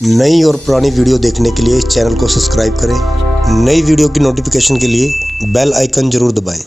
नई और पुरानी वीडियो देखने के लिए इस चैनल को सब्सक्राइब करें। नई वीडियो की नोटिफिकेशन के लिए बेल आइकन ज़रूर दबाएँ।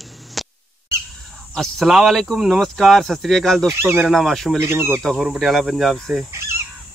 अस्सलाम वालेकुम, नमस्कार, सत श्रीकाल दोस्तों, मेरा नाम आशु मलिक है, मैं गोताखोर पटियाला पंजाब से।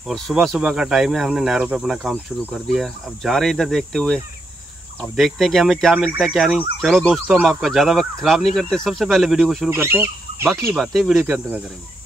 और सुबह सुबह का टाइम है, हमने नहरों पे अपना काम शुरू कर दिया है। अब जा रहे हैं इधर देखते हुए। अब देखते हैं कि हमें क्या मिलता है, क्या नहीं। चलो दोस्तों, हम आपका ज़्यादा वक्त ख़राब नहीं करते, सबसे पहले वीडियो को शुरू करते हैं, बाकी बातें वीडियो के अंत में करेंगे।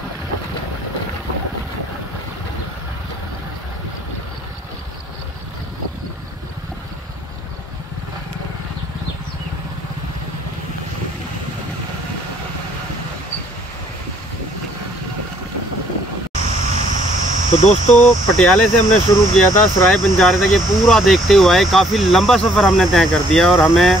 तो दोस्तों, पटियाले से हमने शुरू किया था, सराय बंजारे तक ये पूरा देखते हुए काफ़ी लंबा सफ़र हमने तय कर दिया और हमें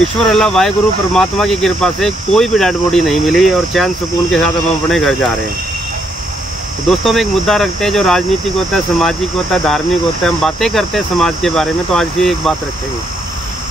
ईश्वर अल्लाह, वाहेगुरु, परमात्मा की कृपा से कोई भी डेड बॉडी नहीं मिली और चैन सुकून के साथ हम अपने घर जा रहे हैं। तो दोस्तों, हम एक मुद्दा रखते हैं जो राजनीतिक होता है सामाजिक होता है, धार्मिक होता है। हम बातें करते हैं समाज के बारे में तो आज भी एक बात रखेंगे।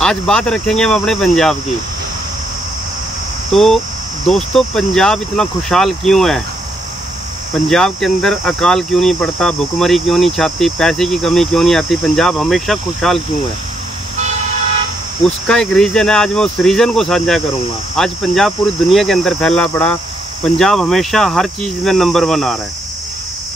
आज बात रखेंगे हम अपने पंजाब की। तो दोस्तों, पंजाब इतना खुशहाल क्यों है? पंजाब के अंदर अकाल क्यों नहीं पड़ता? भुखमरी क्यों नहीं छाती? पैसे की कमी क्यों नहीं आती? पंजाब हमेशा खुशहाल क्यों है? उसका एक रीज़न है, आज मैं उस रीज़न को साझा करूँगा। आज पंजाब पूरी दुनिया के अंदर फैला पड़ा। पंजाब हमेशा हर चीज़ में नंबर वन आ रहा है।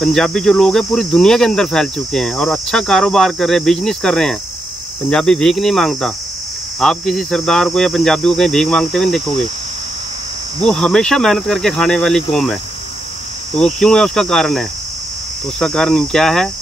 पंजाबी जो लोग हैं, पूरी दुनिया के अंदर फैल चुके हैं और अच्छा कारोबार कर रहे हैं बिज़नेस कर रहे हैं। पंजाबी भीख नहीं माँगता। आप किसी सरदार को या पंजाबी को कहीं भीख मांगते हुए नहीं देखोगे। वो हमेशा मेहनत करके खाने वाली कौम है। तो वो क्यों है? उसका कारण है। तो उसका कारण क्या है?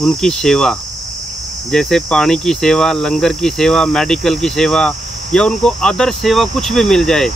उनकी सेवा। जैसे पानी की सेवा, लंगर की सेवा, मेडिकल की सेवा, या उनको अदर सेवा कुछ भी मिल जाए,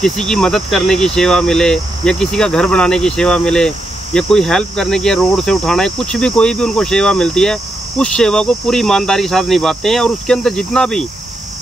किसी की मदद करने की सेवा मिले, या किसी का घर बनाने की सेवा मिले, या कोई हेल्प करने की रोड से उठाना है, कुछ भी कोई भी उनको सेवा मिलती है, उस सेवा को पूरी ईमानदारी के साथ निभाते हैं, और उसके अंदर जितना भी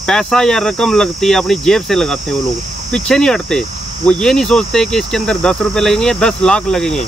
पैसा या रकम लगती है, अपनी जेब से लगाते हैं वो लोग। पीछे नहीं हटते। वो ये नहीं सोचते कि इसके अंदर दस रुपये लगेंगे या दस लाख लगेंगे।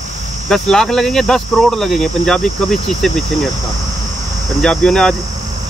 दस लाख लगेंगे, दस करोड़ लगेंगे। पंजाबी कभी इस चीज़ से पीछे नहीं हटता। पंजाबियों ने आज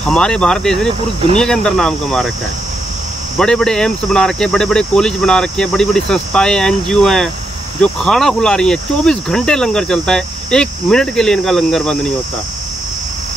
हमारे भारत देश में पूरी दुनिया के अंदर नाम कमा रखा है। बड़े बड़े एम्स बना रखे हैं बड़े बड़े कॉलेज बना रखे हैं बड़ी बड़ी संस्थाएँ एन हैं, जो खाना खुला रही हैं। चौबीस घंटे लंगर चलता है। एक मिनट के लिए इनका लंगर बंद नहीं होता।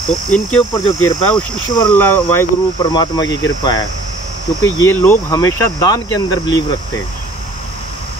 तो इनके ऊपर जो कृपा है, उस ईश्वर वाहिगुरु परमात्मा की कृपा है, क्योंकि ये लोग हमेशा दान के अंदर बिलीव रखते हैं।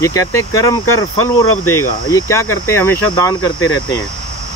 ये कहते हैं, कर्म कर, फल वो रब देगा। ये क्या करते हैं, हमेशा दान करते रहते हैं।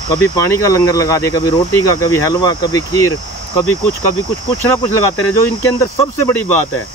कभी पानी का लंगर लगा दिया कभी रोटी का, कभी हलवा, कभी खीर, कभी कुछ कभी कुछ कुछ ना कुछ लगाते रहे, जो इनके अंदर सबसे बड़ी बात है।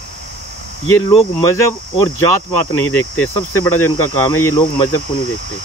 ये लोग मज़हब और जात पात नहीं देखते। सबसे बड़ा जो इनका काम है, ये लोग मज़हब को नहीं देखते।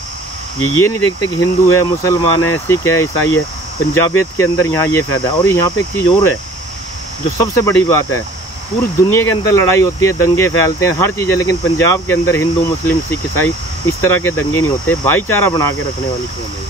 ये ये नहीं देखते कि हिंदू है, मुसलमान है, सिख है, ईसाई है। पंजाबियत के अंदर यहाँ ये फ़ायदा और यहाँ पे एक चीज़ और है, जो सबसे बड़ी बात है पूरी दुनिया के अंदर लड़ाई होती है, दंगे फैलते हैं, हर चीज़ है, लेकिन पंजाब के अंदर हिंदू, मुस्लिम, सिख, ईसाई इस तरह के दंगे नहीं होते, भाईचारा बना के रखने वाली कौन है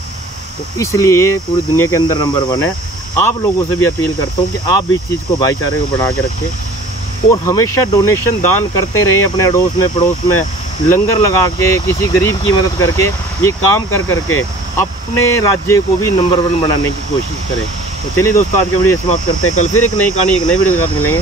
तो इसलिए पूरी दुनिया के अंदर नंबर वन है। आप लोगों से भी अपील करता हूँ कि आप भी इस चीज़ को भाईचारे को बना के रखें और हमेशा डोनेशन दान करते रहें अपने अड़ोस में, पड़ोस में, लंगर लगा के, किसी गरीब की मदद करके, ये काम कर करके अपने राज्य को भी नंबर वन बनाने की कोशिश करें। तो चलिए दोस्तों, आज के वीडियो समाप्त करते हैं। कल फिर एक नई कहानी, एक नई वीडियो के साथ मिलेंगे।